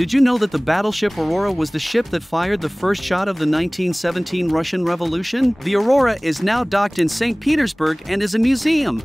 Did you know that the battleship Aurora was the ship that fired the first shot of the 1917 Russian Revolution? The Aurora is now docked in St. Petersburg and is a museum.